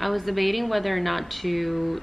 I was debating whether or not to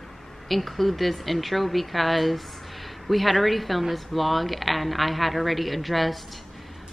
include this intro because we had already filmed this vlog and I had already addressed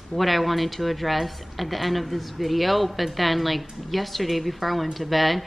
what I wanted to address at the end of this video but then like yesterday before I went to bed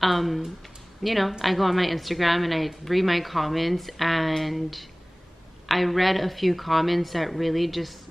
um you know I go on my Instagram and I read my comments and I read a few comments that really just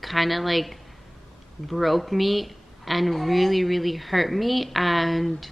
kind of like broke me and really really hurt me and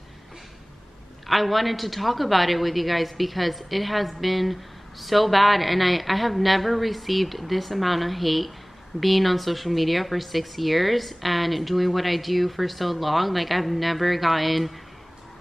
I wanted to talk about it with you guys because it has been so bad and I, I have never received this amount of hate being on social media for six years and doing what I do for so long. Like I've never gotten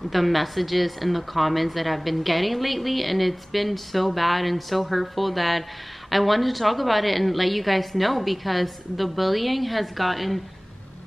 the messages and the comments that I've been getting lately and it's been so bad and so hurtful that I wanted to talk about it and let you guys know because the bullying has gotten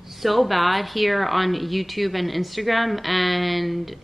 so bad here on YouTube and Instagram and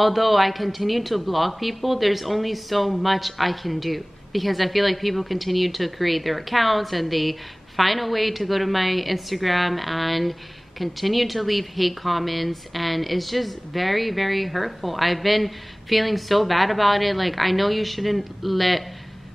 although I continue to block people, there's only so much I can do. Because I feel like people continue to create their accounts and they find a way to go to my Instagram and continue to leave hate comments. And it's just very very hurtful. I've been feeling so bad about it. Like i know you shouldn't let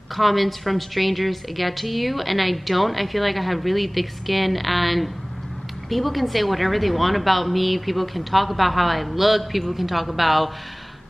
comments from strangers get to you. And i don't. I feel like i have really thick skin and people can say whatever they want about me. People can talk about how i look. People can talk about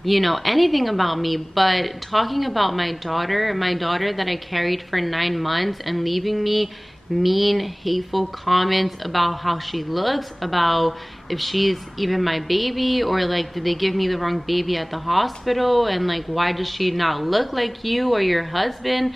you know anything about me. But talking about my daughter my daughter that i carried for nine months and leaving me mean hateful comments about how she looks about if she's even my baby or like did they give me the wrong baby at the hospital? And like why does she not look like you or your husband?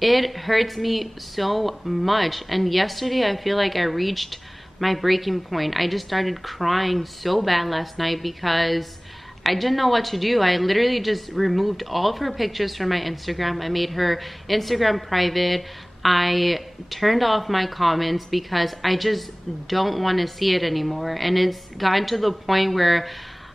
It hurts me so much. And yesterday i feel like i reached my breaking point i just started crying so bad last night because I didn't know what to do. I literally just removed all of her pictures from my Instagram. I made her Instagram private. I turned off my comments because I just don't want to see it anymore. And it's gotten to the point where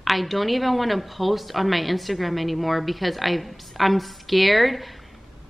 I don't even want to post on my Instagram anymore because I, I'm scared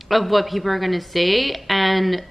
of what people are going to say. And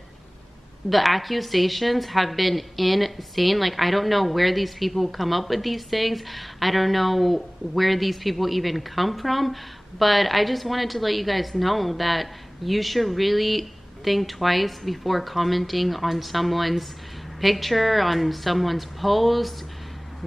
the accusations have been insane. Like, I don't know where these people come up with these things. I don't know where these people even come from. But I just wanted to let you guys know that you should really think twice before commenting on someone's picture, on someone's post.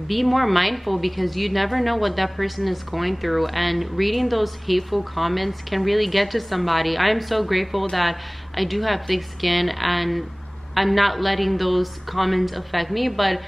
Be more mindful because you never know what that person is going through and reading those hateful comments can really get to somebody. I am so grateful that I do have thick skin and I'm not letting those comments affect me, but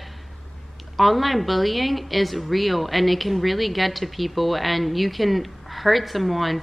online bullying is real and it can really get to people and you can hurt someone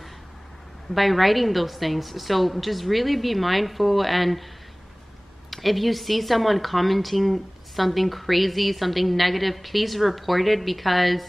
by writing those things. So just really be mindful and if you see someone commenting something crazy something negative please report it because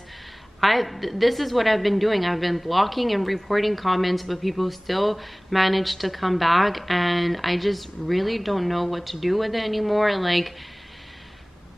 I this is what I've been doing. I've been blocking and reporting comments, but people still manage to come back and I just really don't know what to do with it anymore. Like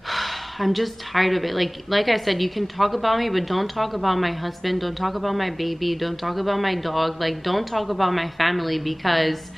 I'm just tired of it. Like like I said, you can talk about me, but don't talk about my husband, don't talk about my baby, don't talk about my dog, like don't talk about my family because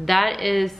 that is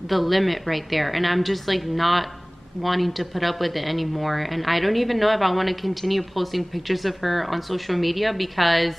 the limit right there. And I'm just like not wanting to put up with it anymore. And I don't even know if I want to continue posting pictures of her on social media because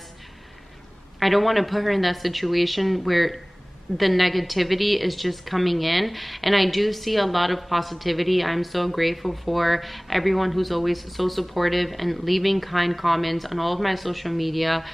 I don't want to put her in that situation where the negativity is just coming in. And i do see a lot of positivity. I'm so grateful for everyone who's always so supportive and leaving kind comments on all of my social media.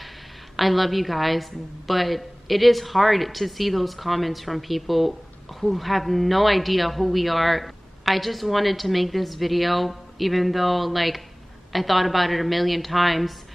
I love you guys but it is hard to see those comments from people who have no idea who we are i just wanted to make this video even though like i thought about it a million times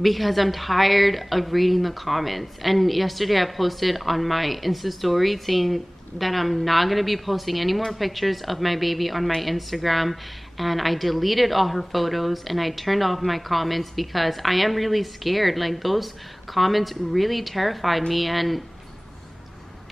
because I'm tired of reading the comments. And yesterday I posted on my Insta story saying that I'm not gonna be posting any more pictures of my baby on my Instagram and I deleted all her photos and I turned off my comments because I am really scared. Like those comments really terrified me and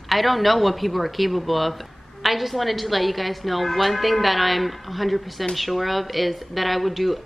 I don't know what people are capable of. I just wanted to let you guys know one thing that I'm 100% sure of is that I would do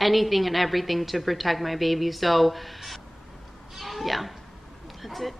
anything and everything to protect my baby. So yeah, that's it.